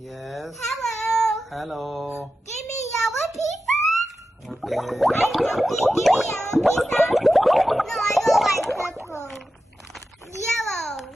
Yes. Hello. Hello. Give me yellow pizza. Okay. I don't give me yellow pizza. No, I don't like purple. Yellow.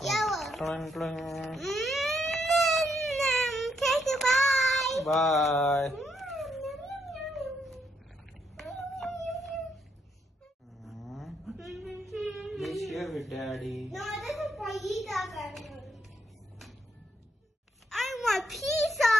Yellow. Cling, cling. Mmm. Okay, goodbye. Bye. Mm. Please share with daddy. No, this is. I want pizza.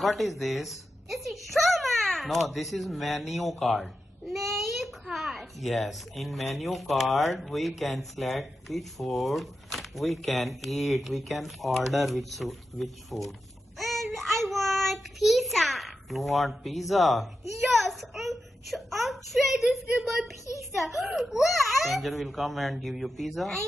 What is this? This is shawarma. No, this is menu card. Menu card. Yes, in menu card we can select which food we can eat. We can order which which food. And I want pizza. You want pizza? Yes, I'm, tr- I'm trying to get my pizza. What? Angel will come and give you pizza. I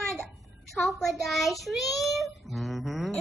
want chocolate ice cream Mm-hmm.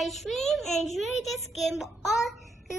Ice cream and drink the skim. Oh, um,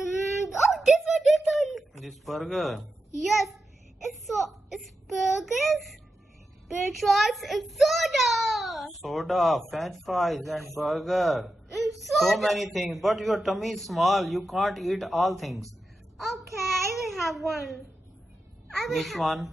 oh, this one, this one. This burger. Yes, it's so it's burgers, beer fries, and soda. Soda, french fries and burger. And So many things, but your tummy is small. You can't eat all things. Okay, I will have one. I will Which have, one?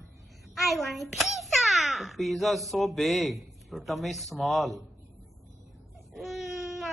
I want pizza. Pizza is so big. Your tummy is small.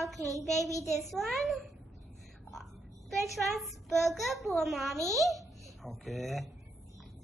Okay, baby, this one. French fries burger for mommy. Okay.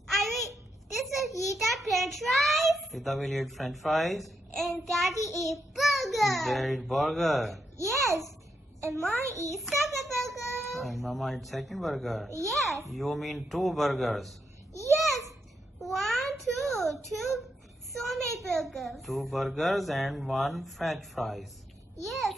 I will. This is eat that French fries, Rida will eat french fries. and daddy eat burger. Dad eat burger. Yes, and mom eat second burger. And mama eat second burger. Yes, You mean two burgers. yes. One, two, two so many burgers. Two burgers and one french fries. Yes.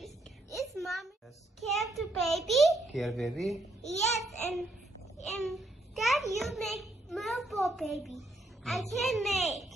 Is mom Yes. care to baby? Here, baby. Yes, and and dad, you make milk for baby. I mm. can make.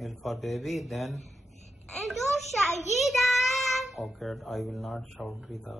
Milk for baby. Then, And don't shout either. okay, I will not shout Rida.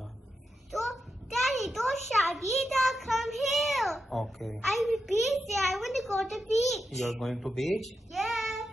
Don't, Daddy, don't shout either. Come here. Okay. I will be there. I want to go to beach. You are going to beach. Yes.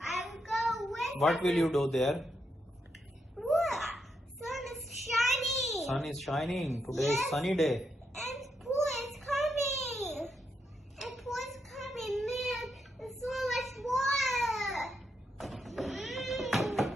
I will go with. What will you do there? What? Sun is shining. Sun is shining. Today is sunny day. And pool is coming. And pool is coming, man. There's so much water. Mm.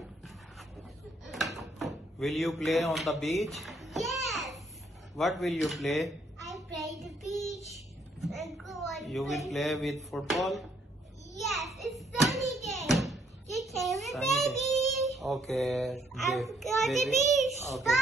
Will you play on the beach? Yes. What will you play? I play the beach and go on. You will play with football? Yes, it's sunny day. You came with baby. Okay. I'm going to beach. Okay, Bye.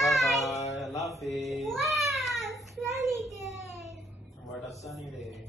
Bye bye. I love it. Wow, sunny day. What a sunny day.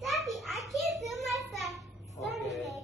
Daddy, I can't do myself. Sunny Okay. day.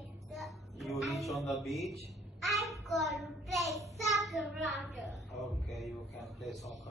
The- You reach on the beach? I'm going to play soccer rocker. Okay, you can play soccer.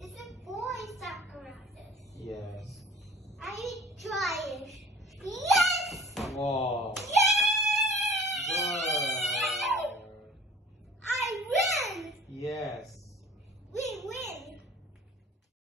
It's a boy soccer rocker. Yes.